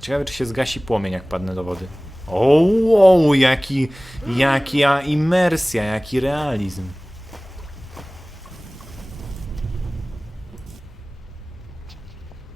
Ciekawe, czy się zgasi płomień, jak padnę do wody. O, wow, jaki, jaka imersja, jaki realizm.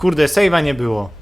Kurde, save'a nie było.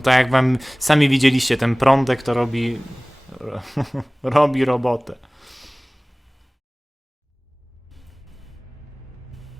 No tak jak wam sami widzieliście, ten prądek to robi ro, robi robotę.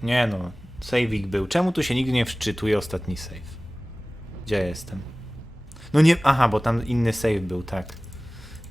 Nie no, saveik był. Czemu tu się nigdy nie wczytuje ostatni save? Gdzie ja jestem? No nie, aha, bo tam inny save był, tak.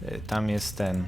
Y, Tam jest ten.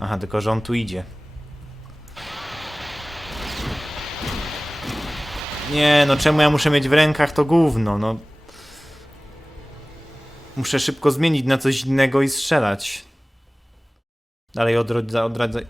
Aha, tylko że on tu idzie. Nie, no czemu ja muszę mieć w rękach to gówno, no. Muszę szybko zmienić na coś innego i strzelać. Dalej odrodza, odradza...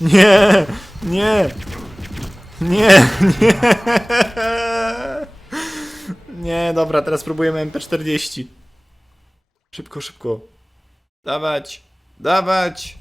Nie! Nie! Nie! Nie! Nie, dobra, teraz próbujemy MP40. Szybko, szybko. Dawać! Dawać!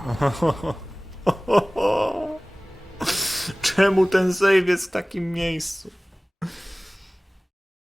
Czemu ten save jest w takim miejscu?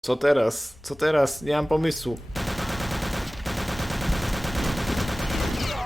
Co teraz? Co teraz? Nie mam pomysłu.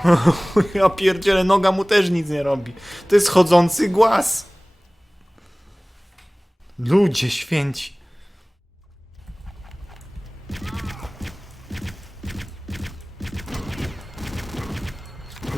ja pierdzielę, noga mu też nic nie robi. To jest chodzący głaz. Ludzie święci.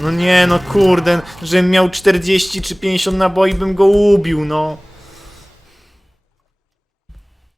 No nie, no kurde, żebym miał 40 czy 50 naboi, bym go ubił, no.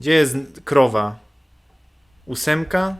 Gdzie jest krowa? Ósemka?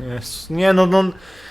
Jezus, nie no, no,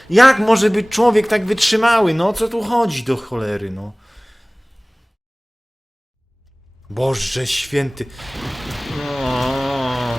jak może być człowiek tak wytrzymały, no, co tu chodzi do cholery, no. Boże święty. No.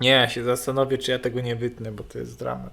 Nie, ja się zastanowię, czy ja tego nie wytnę, bo to jest dramat.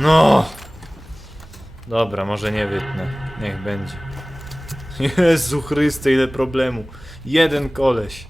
No! Dobra, może nie wytnę. Niech będzie. Jezu Chryste, ile problemu. Jeden koleś.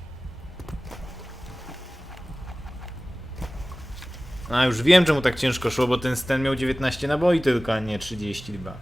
A, już wiem, czemu tak ciężko szło, bo ten Sten miał 19 naboi tylko, a nie 32.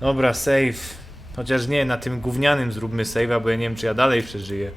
Dobra, save. Chociaż nie, na tym gównianym zróbmy save'a, bo ja nie wiem, czy ja dalej przeżyję.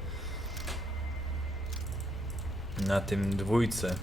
Na tym dwójce.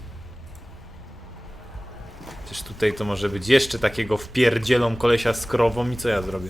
Przecież tutaj to może być jeszcze takiego wpierdzielą kolesia z krową i co ja zrobię?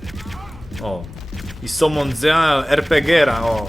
O. I Somondzea RPGera, o.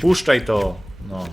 Puszczaj to. No.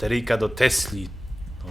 Bateryjka do Tesli.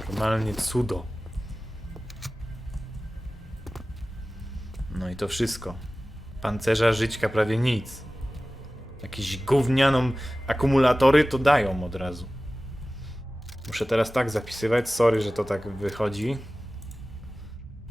Normalnie cudo. No i to wszystko. Pancerza żyćka prawie nic. Jakieś gównianą akumulatory to dają od razu. Muszę teraz tak zapisywać. Sorry, że to tak wychodzi.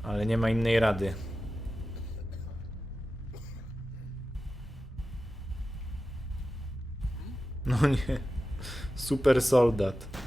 Ale nie ma innej rady. No nie. Super soldat.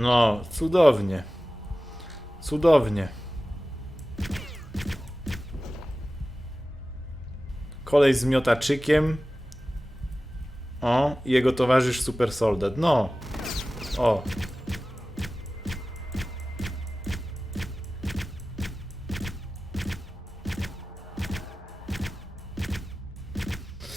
No, cudownie. Cudownie. Kolej z miotaczykiem. O, jego towarzysz super soldat. No. O.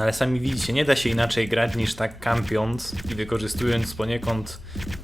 No ale sami widzicie, nie da się inaczej grać niż tak kampiąc i wykorzystując poniekąd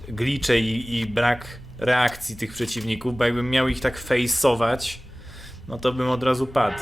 glicze i, i brak reakcji tych przeciwników, bo jakbym miał ich tak fejsować, no to bym od razu padł.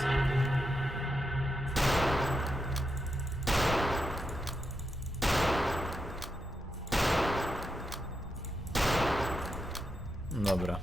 Dobra.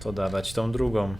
To dawać tą drugą.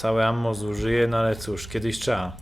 Całe ammo zużyję, no ale cóż, kiedyś trzeba.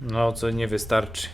No, co nie wystarczy.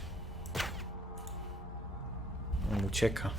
Ucieka.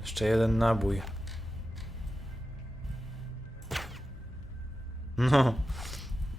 Jeszcze jeden nabój. No,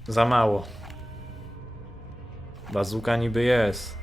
za mało. Bazuka niby jest.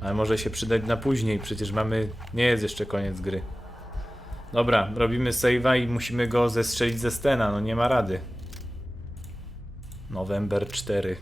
Ale może się przydać na później, przecież mamy... Nie jest jeszcze koniec gry. Dobra, robimy save'a i musimy go zestrzelić ze stena, no nie ma rady. November 4.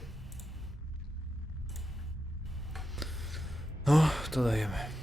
No, to dajemy.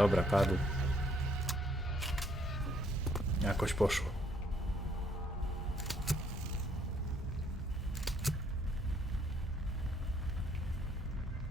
Dobra, padł. Jakoś poszło.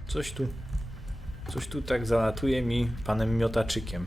Coś tu. Coś tu tak zalatuje mi panem miotaczykiem.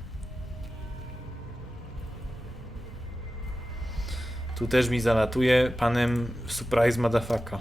Tu też mi zalatuje panem Surprise Madafaka.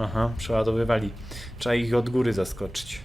Aha, przeładowywali. Trzeba ich od góry zaskoczyć.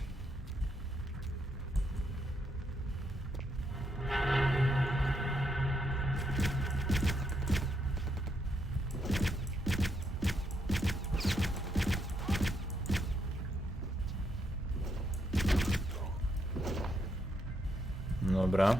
Dobra.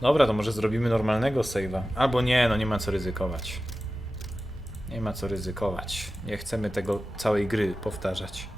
Dobra, to może zrobimy normalnego save'a. Albo nie, no nie ma co ryzykować. Nie ma co ryzykować. Nie chcemy tego całej gry powtarzać.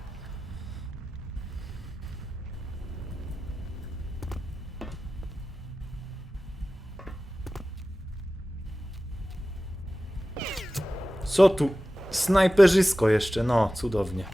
Co tu? Snajperzysko jeszcze, no, cudownie.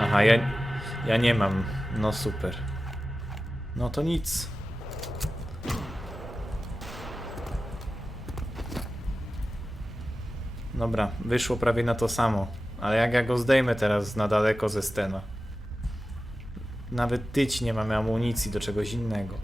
Aha, ja, ja nie mam. No super. No to nic. Dobra, wyszło prawie na to samo. Ale jak ja go zdejmę teraz na daleko ze stena? Nawet tyć nie mamy amunicji do czegoś innego.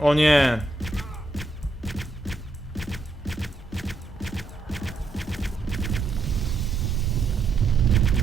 O nie!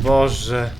Boże.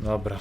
Dobra.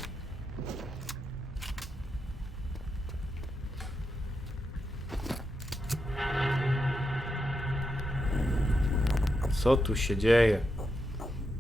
Co tu się dzieje?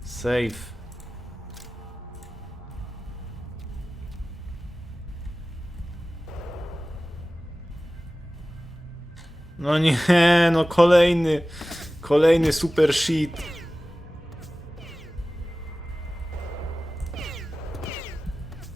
Safe. No nie, no kolejny, kolejny super shit.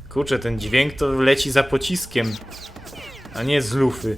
Kurczę, ten dźwięk to leci za pociskiem, a nie z lufy.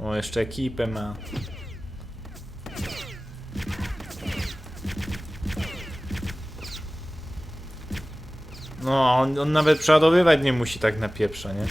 O, jeszcze ekipę ma. No, on, on nawet przeładowywać nie musi tak na pieprza, nie?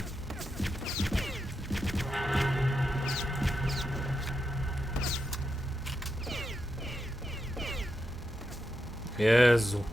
Jezu.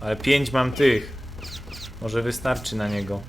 Ale pięć mam tych. Może wystarczy na niego.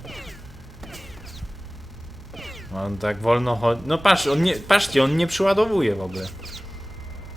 On tak wolno chodzi. No patrz, on nie, patrzcie, on nie przyładowuje w ogóle.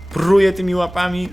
Pruje tymi łapami.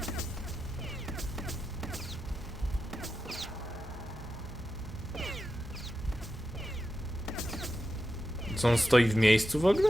Co on stoi w miejscu w ogóle?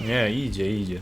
Nie, idzie, idzie.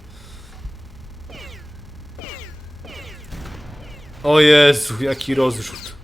O Jezu, jaki rozrzut.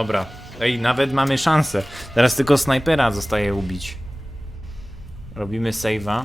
Dobra. Ej, nawet mamy szansę. Teraz tylko snajpera zostaje ubić. Robimy save'a.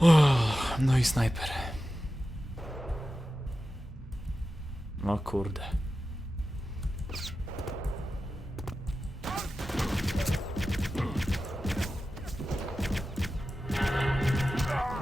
Uff, No i snajper. No kurde.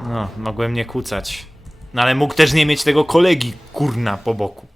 No, mogłem nie kucać. No ale mógł też nie mieć tego kolegi, kurna, po boku.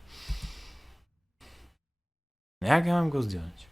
Jak ja mam go zdjąć?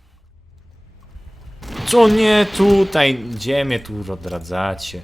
Co nie tutaj? Gdzie mnie tu odradzacie?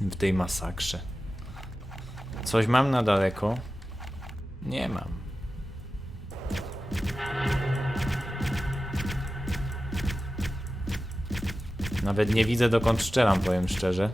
W tej masakrze. Coś mam na daleko? Nie mam. Nawet nie widzę dokąd strzelam, powiem szczerze.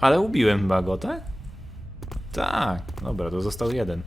Ale ubiłem chyba go, tak? Tak, dobra, to został jeden.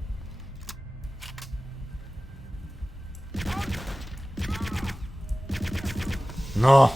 No!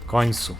W końcu.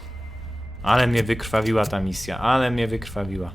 Ale mnie wykrwawiła ta misja, ale mnie wykrwawiła.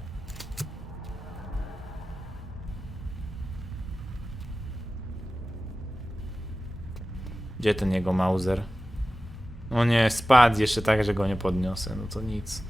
Gdzie ten jego Mauser? O nie, spadł jeszcze tak, że go nie podniosę. No to nic.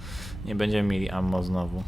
Nie będziemy mieli ammo znowu.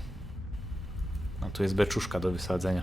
A tu jest beczuszka do wysadzenia.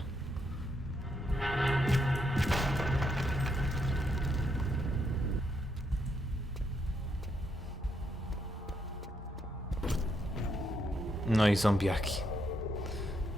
No i zombiaki.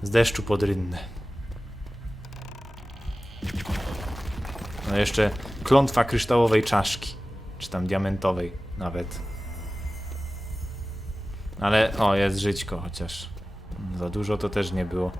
Z deszczu pod rynne. No jeszcze klątwa kryształowej czaszki. Czy tam diamentowej nawet. Ale o, jest żyćko chociaż. Za dużo to też nie było.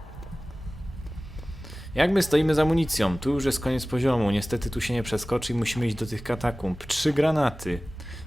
Jak my stoimy z amunicją? Tu już jest koniec poziomu. Niestety tu się nie przeskoczy i musimy iść do tych katakumb. Trzy granaty.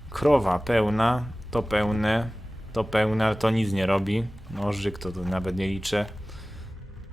Krowa pełna, to pełne, to pełne, ale to nic nie robi. Nożyk to, to nawet nie liczę.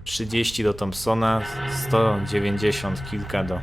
30 do Thompsona, 190 kilka do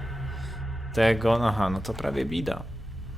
tego. Aha, no to prawie bida.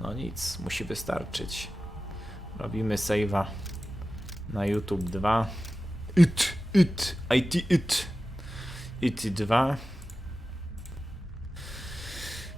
No nic, musi wystarczyć. Robimy save'a na YouTube 2. It, it, IT, it. IT 2.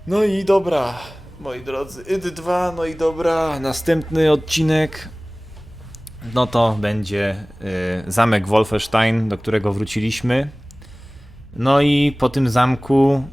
No i dobra, moi drodzy. IT 2, no i dobra. Następny odcinek. No to będzie y, zamek Wolfenstein, do którego wróciliśmy. No i po tym zamku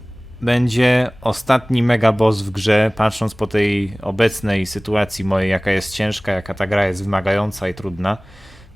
będzie ostatni megaboss w grze, patrząc po tej obecnej sytuacji mojej, jaka jest ciężka, jaka ta gra jest wymagająca i trudna,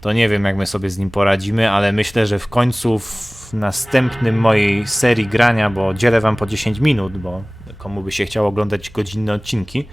to nie wiem jak my sobie z nim poradzimy, ale myślę, że w końcu w następnym mojej serii grania, bo dzielę wam po 10 minut, bo komu by się chciało oglądać godzinne odcinki,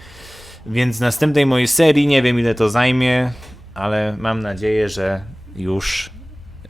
więc w następnej mojej serii, nie wiem ile to zajmie, ale mam nadzieję, że już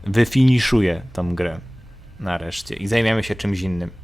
wyfiniszuję tą grę nareszcie i zajmiemy się czymś innym.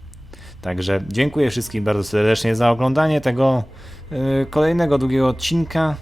Także dziękuję wszystkim bardzo serdecznie za oglądanie tego y, kolejnego długiego odcinka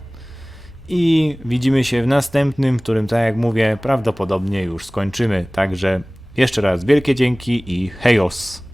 i widzimy się w następnym, w którym, tak jak mówię, prawdopodobnie już skończymy. Także jeszcze raz wielkie dzięki i hejos!